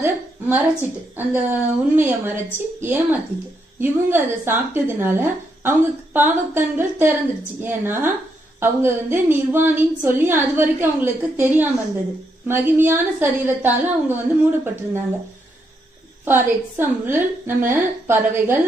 அதை மறைச்சிட்டு அந்த உண்மையை மறைச்சி ஏமாத்திட்டு இவங்க அதை சாப்பிட்டதுனால அவங்க பாவக்கண்கள் திறந்துருச்சு. ஏன்னா அவங்க வந்து நிர்வாணின்னு சொல்லி அது வரைக்கும் அவங்களுக்கு தெரியாம இருந்தது. மகிமையான சரீரத்தால அவங்க வந்து மூடப்பட்டிருந்தாங்க. ஃபார் எக்ஸாம்பிள் நம்ம பறவைகள்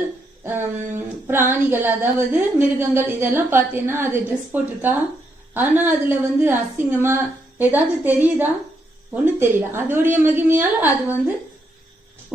பிராணிகள் அதாவது மிருகங்கள் இதெல்லாம் பார்த்தீங்கன்னா அது ட்ரெஸ் போட்டிருக்கா? ஆனா அதுல வந்து அசிங்கமா ஏதாவது தெரியுதா? ஒன்றும் தெரியல. அதோடைய மகிமையால அது வந்து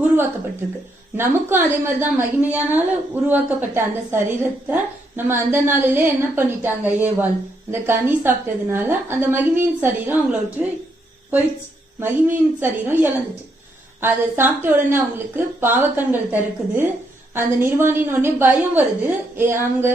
உருவாக்கப்பட்டிருக்கு. நமக்கும் அதே மாதிரி தான் மகிமையானால உருவாக்கப்பட்ட அந்த சரீரத்தை நம்ம அந்த நாளிலே என்ன பண்ணிட்டாங்க ஏவாள்? இந்த கனி சாப்பிட்டதுனால அந்த மகிமையின் சரீரம் அவங்கள விட்டு போயிடுச்சு. மகிமையின் சரீரம் இழந்துட்டு. அதை சாப்பிட்ட உடனே அவங்களுக்கு பாவக்கண்கள் திறக்குது அந்த நிர்வாணின்னு உடனே பயம் வருது. அவங்க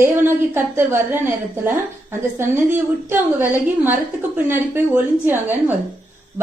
தேவனாகி கத்தர் வர்ற நேரத்துல அந்த சன்னதியை விட்டு அவங்க விலகி மரத்துக்கு பின்னாடி போய் ஒளிஞ்சாங்கன்னு வருது.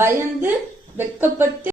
பயந்து வெட்கப்பட்டு